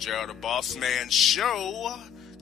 J.R. the Bossman Show.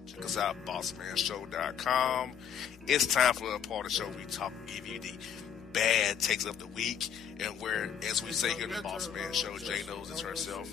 Check us out, bossmanshow.com. It's time for a part of the show we talk, give you the bad takes of the week, and where, as we say here in the Bossman Show, Jae knows it herself.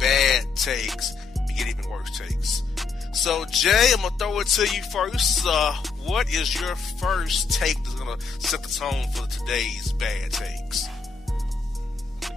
Bad takes, get even worse takes. So, Jae, I'm gonna throw it to you first. Uh, what is your first take that's gonna set the tone for today's bad takes?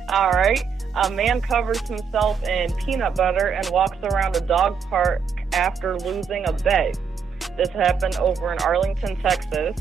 All right. A man covers himself in peanut butter and walks around a dog park after losing a bet. This happened over in Arlington, Texas.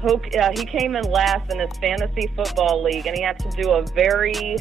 Hook, uh, he came in last in his fantasy football league, and he had to do a very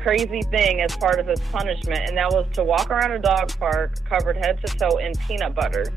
crazy thing as part of his punishment, and that was to walk around a dog park covered head to toe in peanut butter.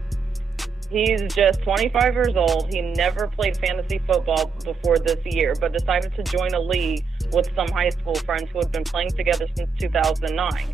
He's just 25 years old. He never played fantasy football before this year, but decided to join a league with some high school friends who had been playing together since 2009.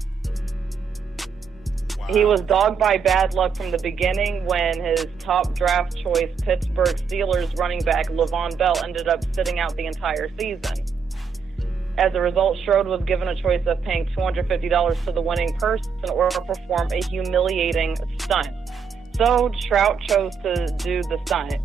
He was dogged by bad luck from the beginning when his top draft choice, Pittsburgh Steelers running back Le'Veon Bell, ended up sitting out the entire season. As a result, Strode was given a choice of paying $250 to the winning person or perform a humiliating stunt. So Trout chose to do the stunt.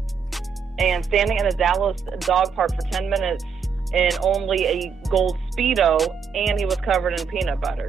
And standing in a Dallas dog park for 10 minutes in only a gold Speedo, and he was covered in peanut butter.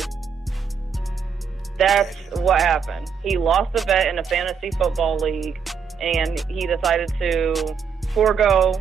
That's what happened. He lost a bet in a fantasy football league, and he decided to forego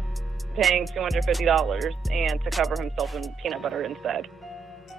paying two hundred fifty dollars and to cover himself in peanut butter instead.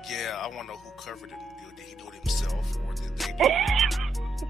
Yeah, I want to know who covered it. Did he do it himself, or did they? do it?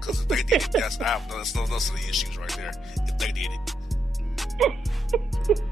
Because if they did it, that's I have no, that's no, those are the issues right there. If they did it.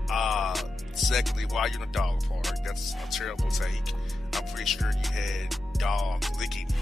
uh, secondly, while you're in a dog park, that's a terrible take. I'm pretty sure you had dogs licking you,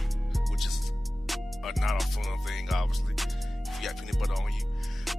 which is a, not a fun thing, obviously. If you got peanut butter on you,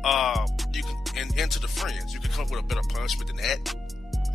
uh, you can and, and to the friends, you can come up with a better punishment than that.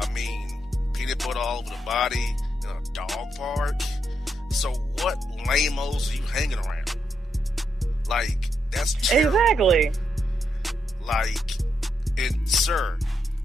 I mean, peanut butter all over the body in a dog park. So what lamos are you hanging around? Like that's terrible. Exactly. Like, and sir,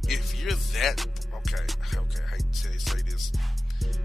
if you're that okay, okay, I hate to say this,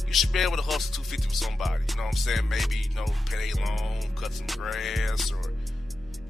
you should be able to hustle two fifty with somebody. You know what I'm saying? Maybe you know, pay a loan, cut some grass, or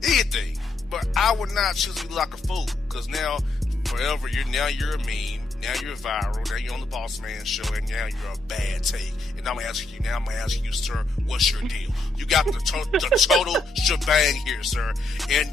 anything. But I would not choose you like a fool because now, forever, you're now you're a meme. Now you're viral. Now you're on the Bossman show, and now you're a bad take. And I'm asking you now. I'm asking you, sir, what's your deal? You got the, to- the total shebang here, sir. And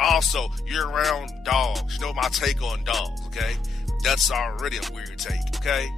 also, you're around dogs. You know my take on dogs, okay? That's already a weird take, okay?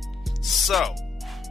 So,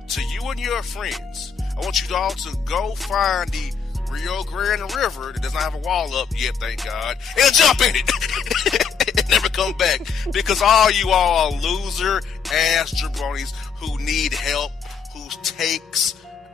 to you and your friends, I want you all to go find the Rio Grande River that does not have a wall up yet, thank God, and jump in it and never come back because all you all are loser ass jabronis who need help, whose takes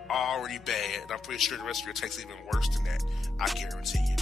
are already bad. And I'm pretty sure the rest of your takes are even worse than that. I guarantee you.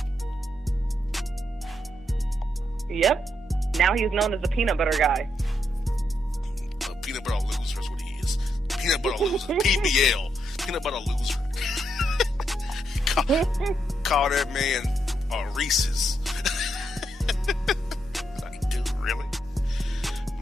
Yep. Now he's known as the peanut butter guy. A peanut butter loser is what he is. Peanut butter loser. PBL. Peanut butter loser. Call, call that man uh, Reese's. like, dude, really?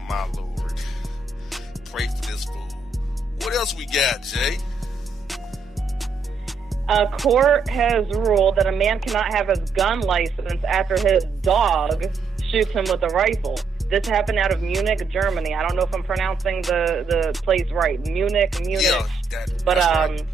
My lord. Pray for this fool. What else we got, Jae? A court has ruled that a man cannot have his gun license after his dog shoots him with a rifle. This happened out of Munich, Germany. I don't know if I'm pronouncing the, the place right. Munich, Munich. Yeah, that, But um, right.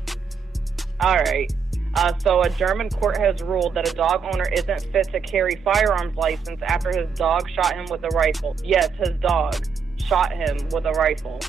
all right. Uh, so a German court has ruled that a dog owner isn't fit to carry firearms license after his dog shot him with a rifle. Yes, his dog shot him with a rifle.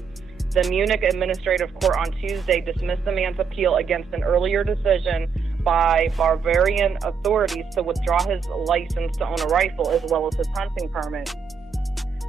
The Munich Administrative Court on Tuesday dismissed the man's appeal against an earlier decision by Bavarian authorities to withdraw his license to own a rifle as well as his hunting permit.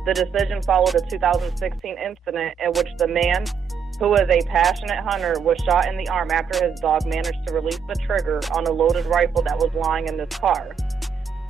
The decision followed a 2016 incident in which the man, who is a passionate hunter, was shot in the arm after his dog managed to release the trigger on a loaded rifle that was lying in this car.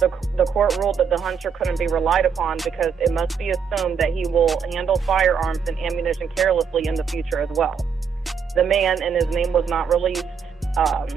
The, the court ruled that the hunter couldn't be relied upon because it must be assumed that he will handle firearms and ammunition carelessly in the future as well. The man, and his name was not released um,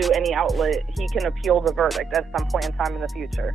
to any outlet, he can appeal the verdict at some point in time in the future.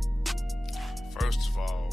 First of all,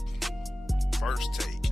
first take.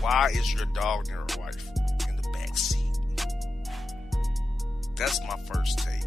Why is your dog near a rifle That's my first take.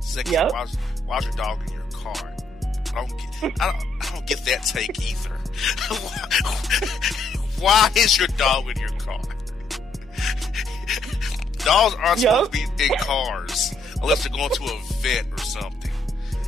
Second, Yep. why's, why's your dog in your car? I don't get. I don't, I don't get that take either. Why is your dog in your car? Dogs aren't Yep. supposed to be in cars unless they're going to a vet or something.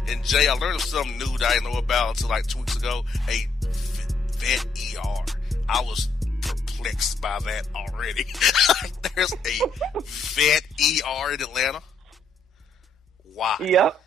And Jae, I learned something new that I didn't know about until like two weeks ago. A vet ER. I was by that already. There's a vet ER in Atlanta. Why? Yep.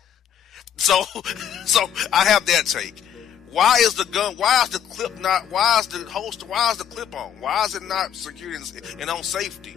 So, so I have that take. Why is the gun? Why is the clip not? Why is the holster? Why is the clip on? Why is it not secured and, and on safety?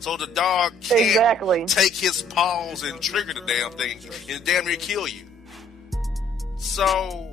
So the dog can't Exactly. take his paws and trigger the damn thing and damn near kill you. So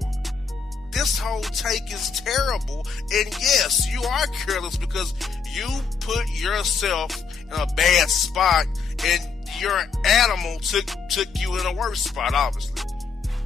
this whole take is terrible. And yes, you are careless because you put yourself in a bad spot and your animal took took you in a worse spot, obviously.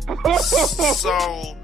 so,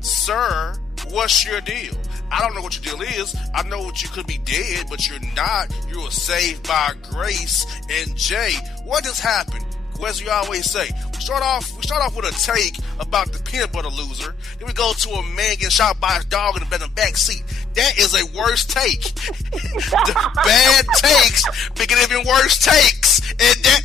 sir, what's your deal? I don't know what your deal is. I know what you could be dead, but you're not. You were saved by grace. And Jae, what has happened? As you always say, we start off we start off with a take about the peanut butter loser. Then we go to a man getting shot by his dog in the, back seat. That is a worse take. the bad takes begin even worse takes, and that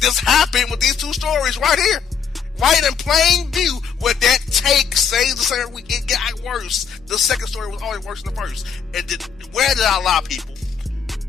just happened with these two stories right here. right in plain view where that take saves the second week. It got worse. The second story was always worse than the first. And did, where did I lie, people?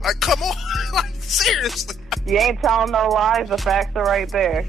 Like, come on, like seriously. You ain't telling no lies. The facts are right there.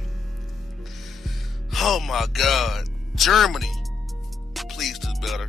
Oh my God, Germany, please do better.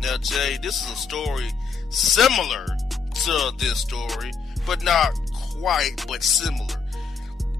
Now, Jae, this is a story similar to this story, but not quite, but similar.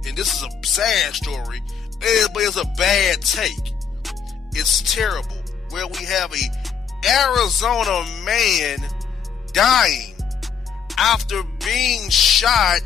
And this is a sad story, but it's a bad take. It's terrible. Where we have a Arizona man dying after being shot,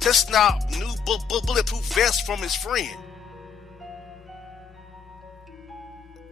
to out new bu- bu- bulletproof vest from his friend.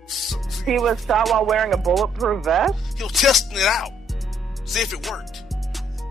So- He was shot while wearing a bulletproof vest. he was testing it out, see if it worked.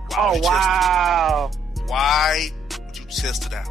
Why Oh would you test wow! Why would you test it out?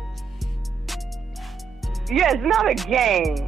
Yeah, it's not a game.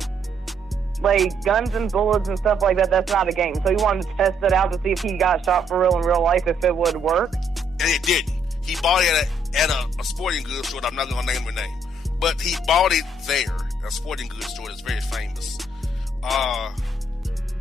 Like guns and bullets and stuff like that. That's not a game. So he wanted to test it out to see if he got shot for real in real life, if it would work. And it didn't. He bought it at a, at a, a sporting goods store. that I'm not going to name the name, but he bought it there, a sporting goods store that's very famous. Uh,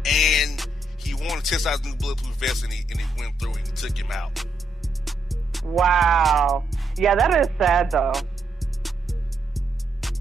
and he wanted to test out his new bulletproof vest, and he and it went through, and he took him out. Wow. Yeah, that is sad though,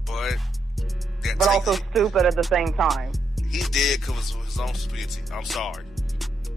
But that but also stupid at the same time. he did because of his own stupidity. I'm sorry.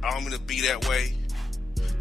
I don't mean to be that way,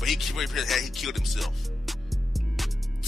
but he he killed himself.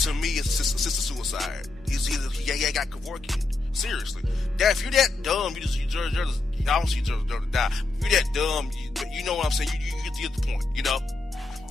To me, it's just, just a suicide. He's either yeah, yeah, got Kevorkian. Seriously, that if you're that dumb, you just you deserve, you deserve I don't see deserve to die. If you're that dumb, you, you know what I'm saying. You, you, you get the point, you know.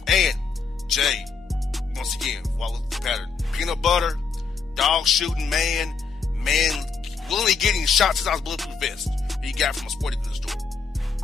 And Jae, once again, follow the pattern. Peanut butter, dog shooting man, man willingly getting shot since I was bulletproof vest he got from a sporting goods store.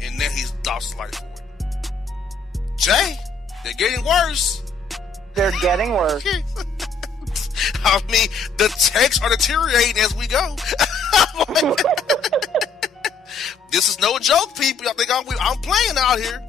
And then he's lost his life for it. Jae, they're getting worse. They're getting worse. I mean, the texts are deteriorating as we go. this is no joke, people. I think I'm, I'm playing out here.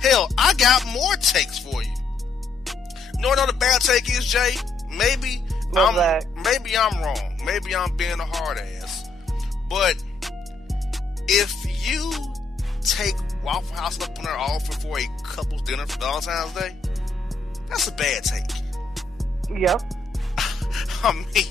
Hell, I got more takes for you. You know what another bad take is, Jae? Maybe What's I'm that? maybe I'm wrong. Maybe I'm being a hard ass. But if you take Waffle House up on their offer for a couple's dinner for Valentine's Day, that's a bad take. Yep. I mean,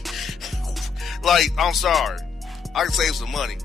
like, I'm sorry. I can save some money,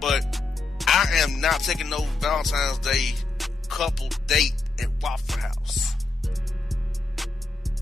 but I am not taking no Valentine's Day couple date at Waffle House.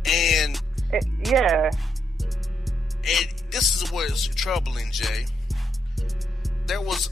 And It- yeah. and this is what is troubling, Jae. There was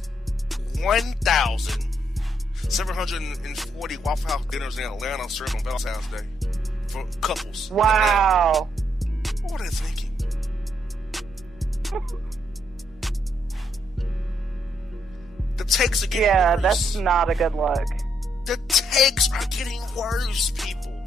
1,740 Waffle House dinners in Atlanta served on Valentine's Day for couples. Wow. What are they thinking? the takes are getting Yeah, worse. that's not a good look. the takes are getting worse, people.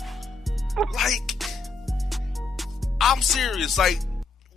like, I'm serious. Like,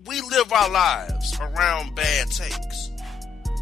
we live our lives around bad takes.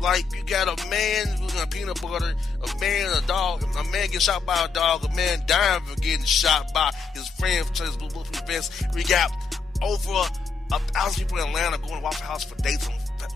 Like, you got a man who's a peanut butter, a man, a dog, a man getting shot by a dog, a man dying for getting shot by his friend for his bulletproof vest. We got over a thousand people in Atlanta going to Waffle House for dates on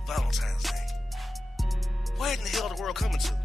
Valentine's Day. Where in the hell the world coming to?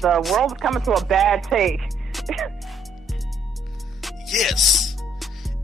The world's coming to a bad take. Yes.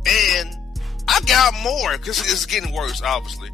And I got more because it's getting worse, obviously.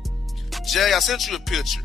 Jae, I sent you a picture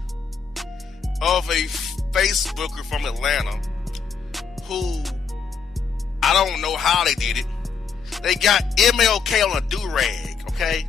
of a Facebooker from Atlanta who I don't know how they did it. They got MLK on a do rag, okay?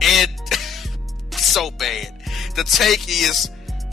And so bad. The take is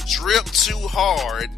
drip too hard,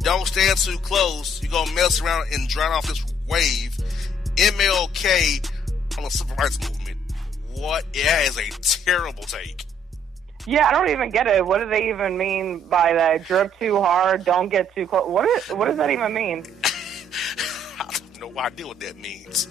don't stand too close. You're gonna mess around and drown off this wave. MLK on the civil rights movement. What? That is a terrible take. Yeah, I don't even get it. What do they even mean by that? Drip too hard, don't get too close. What, is, what does that even mean? I have no idea what that means.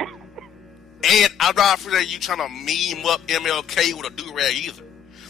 and I'm not afraid that you trying to meme up MLK with a do rag either.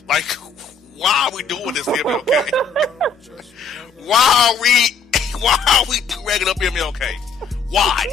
Like, why are we doing this, MLK? why are we? Why are we do ragging up MLK? Why?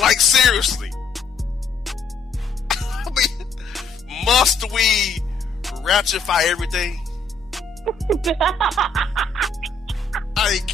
like seriously. Must we ratify everything. like,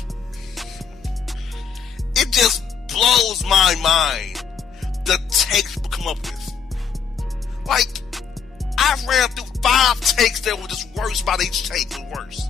it just blows my mind the takes people come up with. Like, I ran through five takes that were just worse about each take was worse.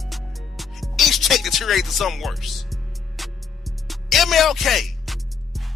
Each take deteriorated to something worse. MLK,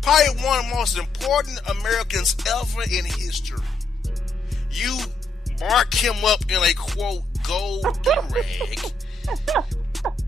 probably one of the most important Americans ever in history. You mark him up in a quote gold rag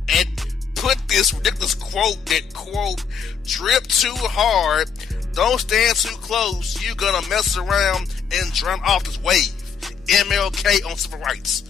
and put this ridiculous quote that quote drip too hard, don't stand too close, you're gonna mess around and drown off this wave. MLK on civil rights.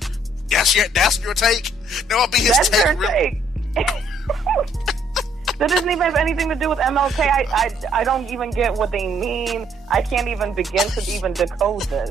That's your that's your take? That would be his That's take. your really. take. that doesn't even have anything to do with MLK. I, I, I don't even get what they mean. I can't even begin to even decode this.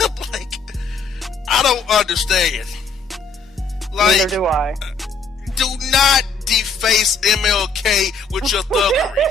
like, I don't understand. Like, Neither do I. do not deface MLK with your thuggery.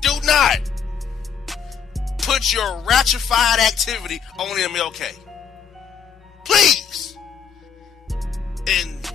do not put your ratified activity on MLK. Please. And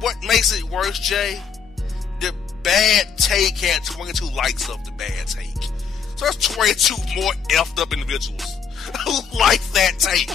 what makes it worse, Jae? The bad take had 22 likes of the bad take. So that's 22 more effed up individuals who like that take.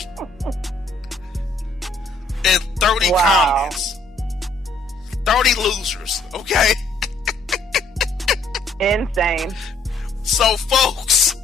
And 30 Wow. comments. 30 losers, okay? Insane. So, folks,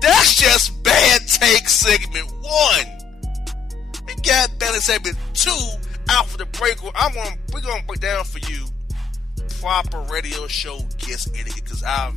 that's just bad take segment one. We got better segment two out for the break. I'm gonna we're gonna break down for you proper radio show guest etiquette because I've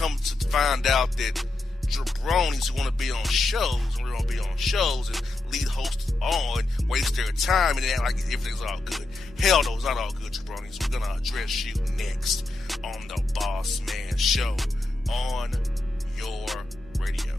come to find out that jabronis who want to be on shows, who want to be on shows and lead hosts on, waste their time and act like everything's all good. Hell no, it's not all good, jabronis. We're gonna address you next on the Bossman Show on your radio.